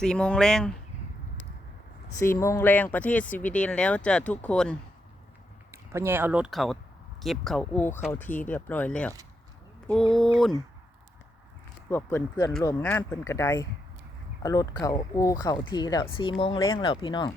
สี่โมงแรงสี่โมงแรงประเทศสวีเดนแล้วจะทุกคนพ่อใหญ่เอารถเขาเก็บเขาอูเขาทีเรียบร้อยแล้ว พูนพวกเพื่อนเพื่อนๆรวมงานเพื่อนกระไดเอารถเขาอูเขาทีแล้วสี่โมงแรงแล้วพี่น้อง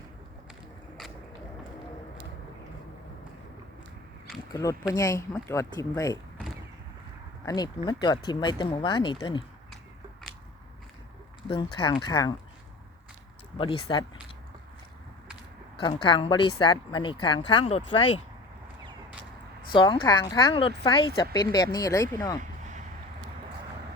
ก็รถพ่อใหญ่มาจอดทิมไว้อันนี้มันจอดทิมไว้แต่เมื่อวานนี่ตัวนี้เบิ่งข้างข้าง บริษัทข้างข้างๆบริษัทมันนี่ข้างทางรถไฟสองข้างทางรถไฟจะเป็นแบบนี้เลยพี่น้อง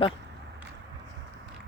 บ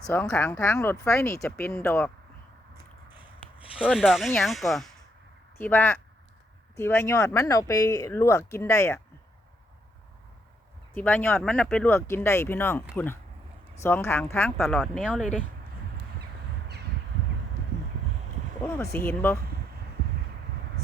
สองข้างทางรถไฟนี่จะเป็นดอกเพิ่นดอกนี่ยังก่อที่ว่าที่ว่ายอดมันเอาไปลวกกินได้อะที่ว่ายอดมันเอาไปลวกกินได้พี่น้องพุ่นะสองขางทางตลอดแนวเลยเด้ โอ้ก็สิเห็นบ่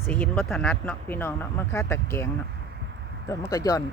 สิเห็นบ่ถนัดเนาะพี่น้องเนาะมันค่าตะแกงเนาะแต่มันก็ย้อน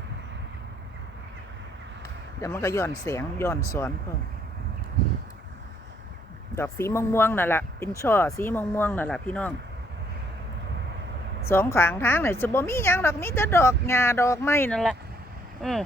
เดี๋ยวมันก็ย้อนแสงย้อนสอนพร้อดอกสีม่วงๆนั่นแหละเป็นช่อสีม่วงๆนั่นแหละพี่น้องสองขางทางเนี่ยจะบ่มียังดอกมีแต่ดอกหญ้าดอกไม้นั่นแหละอืม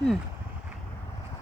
อืม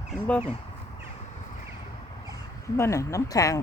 เห็นบ่เห็นบ่น่ะน้ำคาง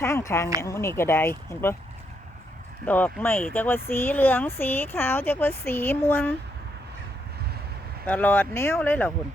ทางคางอย่างมันนี่ก็ได้เห็นบ่ดอกไม้จักว่าสีเหลืองสีขาวจักว่าสีม่วง ตลอดแนวเลยเหรอคุณ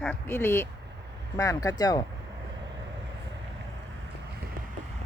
คักอิลีบ้านข้าเจ้า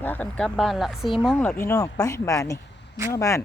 พากันกลับบ้านละสี่โมงละพี่น้องไปบ้านนี่เมื่อบ้าน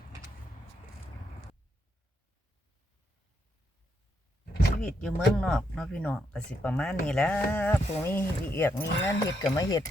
ชีวิต อยู่เมืองนอกเนาะพี่น้องก็สิประมาณนี้แล้วผู้มีเอียกมีงานเฮ็ดก็มาเฮ็ด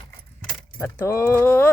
ปัดโท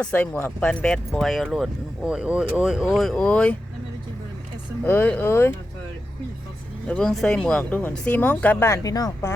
ใส่หมวกปันแบดบอยเอาโลดโอ้ยโอ้ยโอ้ยโอ้ยโอ้ย Nej, men vi kan börja med SM. Oj, oj. För skidfast เดี๋ยวเบิ่งใส่หมวกดูหุ่นสี่โมงกลับบ้านพี่น้องป้า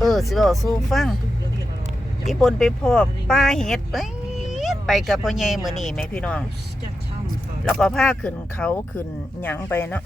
เออสิบอกสู่ฟังอีปนไปพ่อป้าเฮ็ดไปไปกับพ่อใหญ่มือนี้แหมพี่น้อง แล้วก็พาขึ้นเขาขึ้นหยังไปเนาะ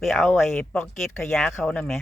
ไปเอาไอ้ปอกเก็ตขยะเขาน่ะแม่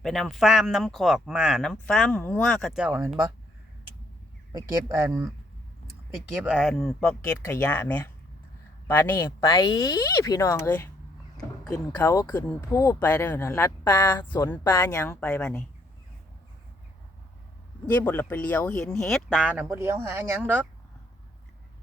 ไปนำฟาร์มน้ำขอกมาน้ำฟาร์มงัวเขาเจ้าเห็นบ่ไปเก็บอันไปเก็บอันปอกเก็ตขยะแม่ป่านนี้ไปพี่น้องเอ้ยขึ้นเขาขึ้นผู้ไปเลยนะลัดป่าสนป่ายังไปบ้านี้เย่บนเราไปเลี้ยวเห็นเฮ็ดตาหน่ะบ่เลี้ยวหายังดอก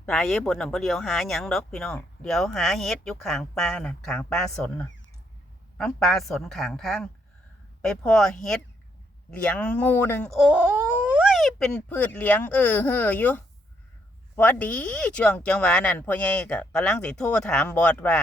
ตายเย่บนน่ะบ่เดียวหาหยังดอกพี่น้องเดี๋ยวหาเฮ็ดอยู่ขางป่าน่ะขางป่าสนน่ะน้ำปลาสนขางทางไปพ่อเฮ็ดเหลียงมูหนึ่งโอ้ยเป็นพืชเหลียงเออเฮออยู่พอดีช่วงจังหวะนั้นพ่อใหญ่ก็กำลังสิโทรถามบอดว่า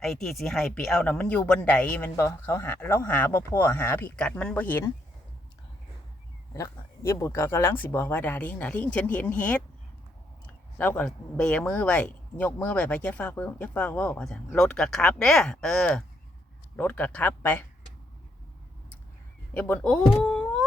ไอ้ที่สิให้ไปเอาน่ะมันอยู่บนไดมันบ่เขาหาเราหาบ่พ่อหาพิกัดมันบ่เห็นแล้วเยบุตรก็กำลังสิบอกว่าดาริงดาริงฉันเห็นเฮ็ด เราก็เบมือไว้ยกมือไว้ไปเจะฟ้าเพิ่มจะฟ้าเว่าว่าจังรถกับขับเด้อเออรถกับขับไปไอ้บนโอ้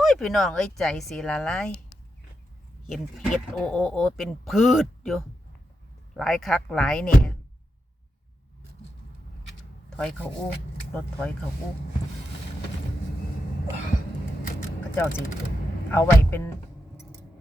ยพี่น้องเอ้ยใจสีละลายเห็นเห็ดโอโอโอเป็นพืชอยู่หลายคักหลายเนี่ยถอยเขาอู้รถถอยเขาอู้ก็เจ้าสิเอาไว้เป็น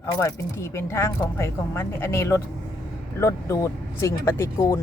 เอาไว้เป็นทีเป็นทางของไผของมันเด้อันนี้รถรถดูดสิ่งปฏิกูล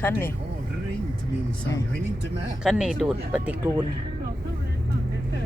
คันนี้ Har det inte min Jag hinner inte med. คันนี้ดูดปฏิกูล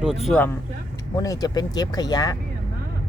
ดูดส่วมหมูนี่จะเป็นเจ็บขยะ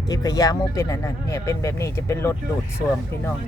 เจ็บขยะหมูเป็นอันนั้นเนี่ยเป็นแบบนี้จะเป็นรถดูดส่วมพี่น้อง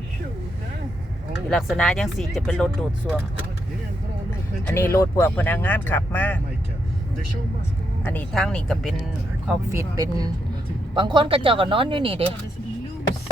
ลักษณะยังสีจะเป็นรถดูดส่วม Ja, det är en bra låt. Men อันนี้รถพวกพนักงานขับมา Majka, det show must go on. อันนี้ทางนี้ก็เป็นออฟฟิศเป็น บางคนก็เจ้าก็นอนอยู่นี่เด้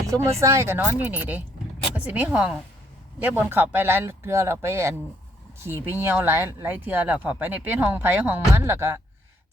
ซุมมอร์ไซก็นอนอยู่นี่เด้ก็สิมีห้องเดี๋ยวบนเขาไปหลายเทือเราไปอันขี่ไปเหี่ยวหลายหลายเทือแล้วเขาไปในเป็นห้องไผ่ห้องมันแล้วก็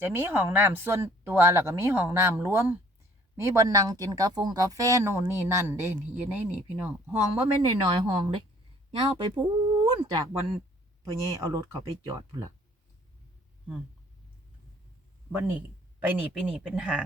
จะมีห้องน้ำส่วนตัวแล้วก็มีห้องน้ำรวม มีบนนั่งกินกาแฟกาแฟนู่นนี่นั่นเด้อยู่ในนี่พี่น้องห้องบ่แม่นน้อยห้องเด้ยาวไปพูนจากบนพญ่เอารถเขาไปจอดพุ่นล่ะอืมบนนี่ไปนี่ไปนี่เป็นห่าง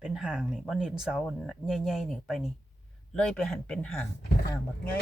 เป็นห่างนี่บ่เห็นเสาใหญ่ๆนี่ไปนี่ เลยไปหันเป็นห่างห่างแบบไง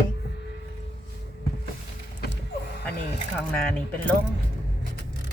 อันนี้ข้างหน้านี่เป็นลง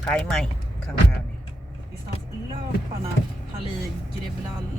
ขายใหม่ข้างหน้านี่ Distans löparna, Halli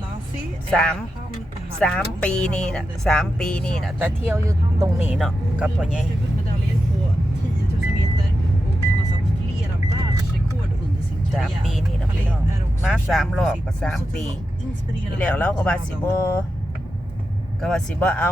Lassi. สาม Han är สาม härifrån. ปีนี่ Han นะ vann สามปีนี่นะแต่เที่ยวอยู่ตรงนี้เนาะกับพ่อใหญ่ huvudmedaljer på 10 000 meter och han har satt flera världsrekord under sin สาม karriär. ปีนี่นะพี่ Palais น้อง är också มาสาม känd ร för อบ sitt ก็สามปี positiva och inspirerande ที่แล้วเราก็ว่าสิบ framträdande. ก็ว่าสิบ่เอา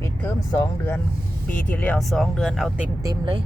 ปิดเทอมสองเดือน ปีที่แล้วสองเดือนเอาเต็มเต็มๆเลย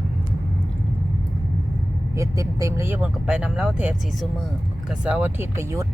เฮ็ดเต็มเต็มๆเลยยี่บนก็ไปนำเล่าแถบสีซุมือกับเสาร์อาทิตย์ก็หยุด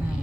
อืม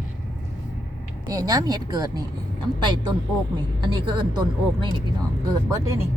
เนี่ยย้ำเฮ็ดเกิดนี่น้ำไต่ต้นโอกนี่ อันนี้ก็เอิ้นต้นโอกนี่นี่พี่น้อง เกิดเบิดเด้นี่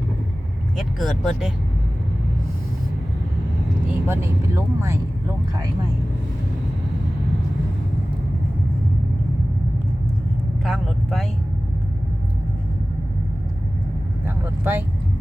เฮ็ดเกิดเบิดเด้ นี่บ่นี่เป็นลงใหม่ลงขายใหม่ ทางรถไฟทางรถไฟ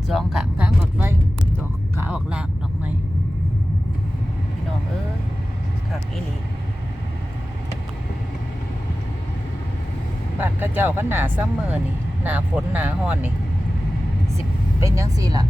สองขางทางรถไฟดอกขาออกลากดอกไม้พี่น้องเอ้ยขักอีหลีบ้านกระเจ้าก็หนาซัมเมอร์นี่หนาฝนหนาฮอนนี่สิเป็นยังสี่ล่ะ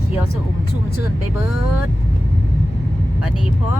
เขียวสะอุ่มชุ่มชื่นไปเบิด บัดนี้พ่อ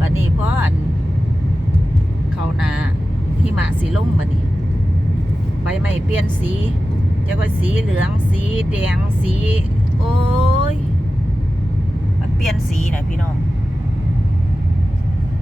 บัดนี้พ่ออันเขานาหิมะสีลงบัดนี้ใบไม้เปลี่ยนสีจะก็สีเหลืองสีแดงสี โอ้ยมันเปลี่ยนสีนะพี่น้อง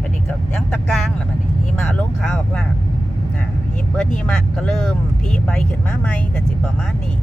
บัดนี้ก็ยังตะก้างล้วบัดนี้หิมะลงขาวออกลากนะหิมเปิดหิมะก็เริ่มพีใบขึ้นมาใหม่ก็สิประมาณนี้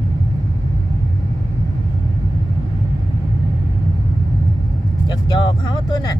อยากยอกเขาตัวนั้น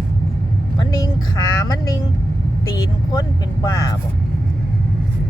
มันนิงขามันนิงตีนคนเป็นบ้าบ่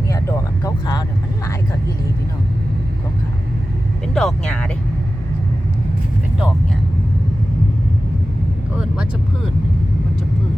เนี่ยดอกอันขาวๆเนี่ยมันหลายกับอีหลีพี่น้องขาวๆเป็นดอกหญ้าเด้เป็นดอกหญ้าก็เอิ้นวัชพืชวัชพืช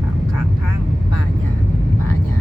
ข้างข้างทางป่าหญ้าป่าหญ้า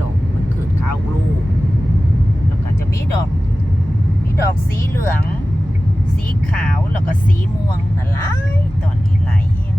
ดอกมันคือขาวลูกแล้วก็จะมีดอก มีดอกสีเหลือง สีขาวแล้วก็สีม่วงน่ะหลายตอนนี้หลายแฮง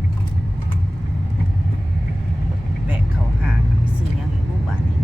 แบกเขาหางไปซื้อหยังให้ลูกบ้านนี่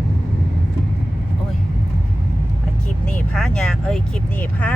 โอ้ยอะคลิป นี้พายางเอ้ยคลิปนี้พา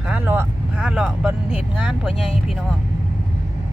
พาเลาะพาเลาะบนเหตุงานพ่อใหญ่พี่น้อง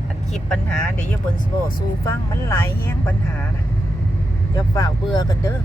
อันคลิปปัญหาเดี๋ยวอย่าบนสโบสู้ฟังมันหลายแห้งปัญหานะอย่าฝ่าเบื่อกันเด้อ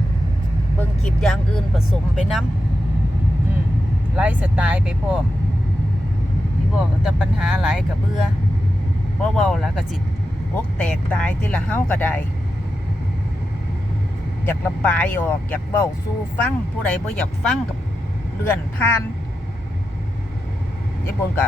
เบิ่งคลิปอย่างอื่นผสมไปน้ำอืมไลฟ์สไตล์ไปพร้อมพี่บอกแต่ปัญหาหลายกับเบื่อเว้าแล้วก็จิตอกแตกตายที่ละเฮ้าก็ได้ อยากระบายออกอยากเบ้าสู้ฟังผู้ใดบ่อยากฟังกับเลื่อนผ่านยายบนก็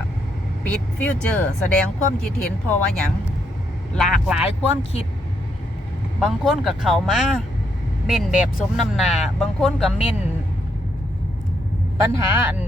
ปิดฟิวเจอร์ แสดงความคิดเห็นพราะว่าหยังหลากหลายความคิด บางคนกับเขามาเม่นแบบสมน้ำหนา บางคนกับเม่นปัญหาอัน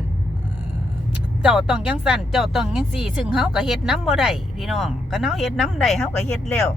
เจ้าต้องยังสั่นเจ้าต้องยังสี่ ซึ่งเฮาก็เฮ็ดน้ำบ่ได้พี่น้องก็เฮาเฮ็ดน้ำได้เฮาก็เฮ็ดแล้ว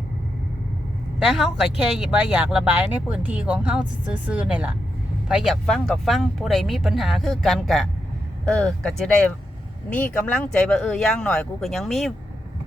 แต่เฮาก็แค่บ่อยากระบายในพื้นที่ของเฮาซื่อๆนี่ล่ะใครอยากฟังก็ฟังผู้ใดมีปัญหาคือกันกะ เออ ก็จะได้มีกำลังใจว่าเอออย่างหน่อยกูก็ยังมี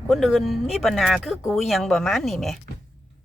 คนอื่นมีปัญหาคือกูยังประมาณนี้แหม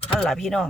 นั่นล่ะพี่น้อง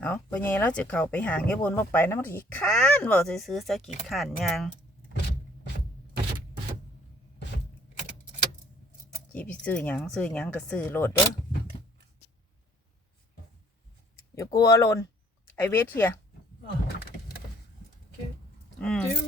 เอาไปไงเราจะเข้าไปหางยายบนบ่ไปน้ำขี้ข้านเว้าซื่อๆซะขี้ข้านยางจีไปซื้อหยังซื้อหยังก็ซื้อโหลดเด้อ อย่ากลัวหลนไอเวทเฮีย Okay. อืม You.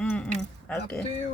อืมอืมโอ Up เค to you.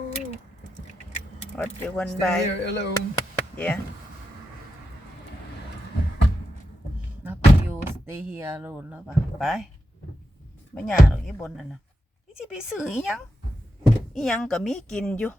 what do you want Stay buy here alone. yeah not you stay here alone แล้วปะไปไม่ยากหรอกยี่บนนั่นนะนี่สิไปซื้ออีหยังอีหยังก็มีกินอยู่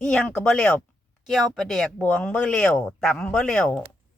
อีหยังก็บ่แล้วแก้วปลาแดกบวงบ่แล้วตำบ่แล้ว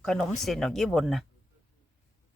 ขนมเส้นดอกยี่บนน่ะ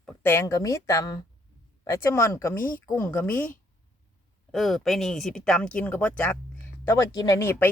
ปักแตงก็มีตำปลาแซลมอนก็มีกุ้งก็มี เออ ไปนี่สิไปตำกินก็บ่จัก แต่ว่ากินอันนี้ไป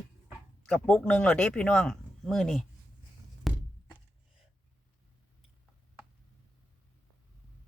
กระปุกหนึ่งเหรอเด้พี่น้อง มือนี่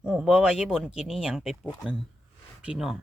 โอ้บอกว่าญี่ปุ่นกินนี่ยังไปปุกหนึ่งพี่น้อง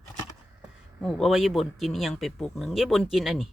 โอ้บอกว่าญี่ปุ่นกินนี่ยังไปปุกหนึ่งญี่ปุ่นกินอันนี้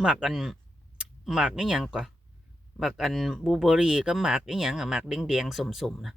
หมักอันหมักนี่ยังกว่า หมักอันบูเบอรี่ก็หมักนี่ยังอะหมักแดงๆสมๆนะ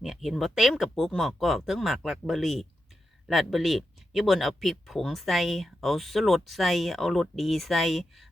เนี่ยเห็นบ่เต็มกระปุกหมอกกอกถึงหมักลักเบอรี่ลาดเบอรี่ยายบนเอาพริกผงใส่ เอาสลดใส่ เอารสดีใส่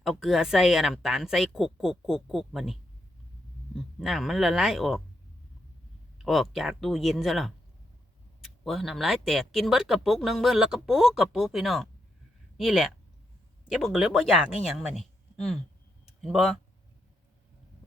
เอาเกลือใส่เอาน้ำตาลใส่คุกคุกคุกคุกมานี่น้ำมันละลายออก ออกจากตู้เย็นซะแล้วว่าน้ำลายแตกกินเบิดกระปุกนึงเบิดแล้วกระปุกกระปุกพี่น้องนี่แหละยายบนก็เลยบ่อยากนี่ยังมานี่อืมเห็นบ่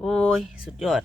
โอ้ย สุดยอด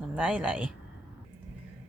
น้ำลายไหล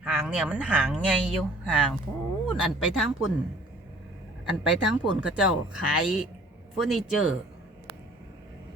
ห่างเนี่ยมันห่างไงอยู่ห่างพูนอันไปทางพุ่น อันไปทางพุ่นเขาเจ้าขายเฟอร์นิเจอร์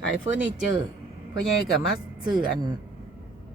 ขายเฟอร์นิเจอร์พ่อใหญ่ก็มาซื้ออัน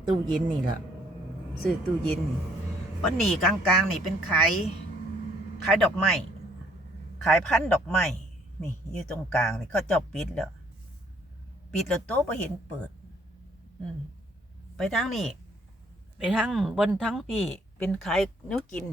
ตู้เย็นนี่แหละซื้อตู้เย็นนี่วันนี้กลางๆนี่เป็นขายขายดอกไม้ขายพันธุ์ดอกไม้นี่อยู่ตรงกลางนี่เขาเจ้าปิดแล้ว ปิดแล้วโต๊ะไปเห็นเปิด อืมไปทางนี้ไปทางบนทั้งพี่ เป็นขายเนื้อกิน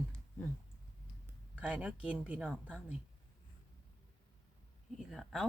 ขายเนื้อกินพี่น้องทั้งนี้นี่ละเอา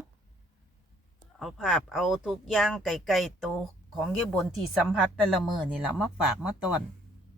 เอาภาพเอาทุกอย่างไก่ไก่โตวของเยี่บนที่สัมผัสแต่ละมือนี่ละมาฝากมาตอน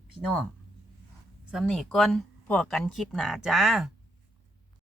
พี่น้องสำนีก่อนพอกันคลิปหนาจ้า